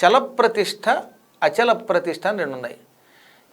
చలప్రతిష్ట అచల ప్రతిష్ట అని రెండు ఉన్నాయి.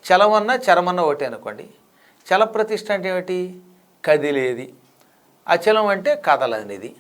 చలమన్న చరమన్న ఒకటి అనుకోండి. చలప్రతిష్ట అంటే ఏమిటి? కదిలేది. అచలం అంటే కదలనిది.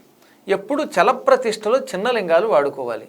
ఎప్పుడు చలప్రతిష్టలో చిన్న లింగాలు వాడుకోవాలి.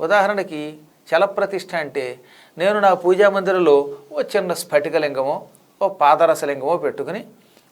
ఉదాహరణకి చలప్రతిష్ట అంటే నేను నా పూజా మందిరంలో ఓ చిన్న స్ఫటికలింగమో ఓ పాదరసలింగమో పెట్టుకుని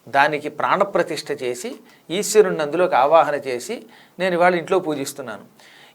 దానికి ప్రాణప్రతిష్ఠ చేసి ఈశ్వరుని అందులోకి ఆవాహన చేసి నేను ఇవాళ ఇంట్లో పూజిస్తున్నాను.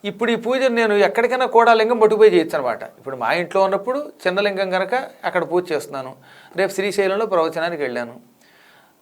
ఇప్పుడు ఈ పూజను నేను ఎక్కడికైనా కూడా లింగం పట్టుకుపోయి చేయొచ్చు అనమాట ఇప్పుడు మా ఇంట్లో ఉన్నప్పుడు చిన్న లింగం కనుక అక్కడ పూజ చేస్తున్నాను. రేపు శ్రీశైలంలో ప్రవచనానికి వెళ్ళాను.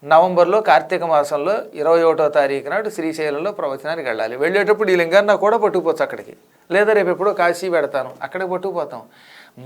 నవంబర్లో కార్తీక మాసంలో ఇరవై ఒకటో తారీఖు నాడు శ్రీశైలంలో ప్రవచనానికి వెళ్ళాలి. వెళ్ళేటప్పుడు ఈ లింగాన్ని నాకు కూడా పట్టుకుపోవచ్చు అక్కడికి. లేదా రేపు ఎప్పుడో కాశీ పెడతాను. అక్కడికి పట్టుకుపోతాం.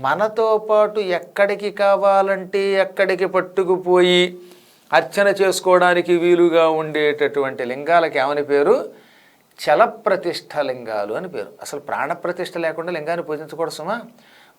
మనతో పాటు ఎక్కడికి కావాలంటే ఎక్కడికి పట్టుకుపోయి అర్చన చేసుకోవడానికి వీలుగా ఉండేటటువంటి లింగాలకి ఏమని పేరు? చలప్రతిష్ఠ లింగాలు అని పేరు. అసలు ప్రాణప్రతిష్ఠ లేకుండా లింగాన్ని పూజించకూడదు సుమా.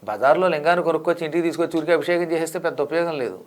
బజార్లో లింగాన్ని కొనుక్కొచ్చి ఇంటికి తీసుకొచ్చి ఊరికి అభిషేకం చేసేస్తే పెద్ద ఉపయోగం లేదు.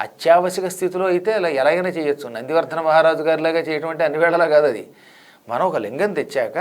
అత్యావశ్యక స్థితిలో అయితే ఇలా ఎలాగైనా చేయొచ్చు. నందివర్ధన మహారాజు గారిలాగా చేయటం అంటే అన్ని వేళలా కాదు అది. మనం ఒక లింగం తెచ్చాక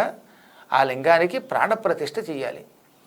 ఆ లింగానికి ప్రాణప్రతిష్ఠ చేయాలి.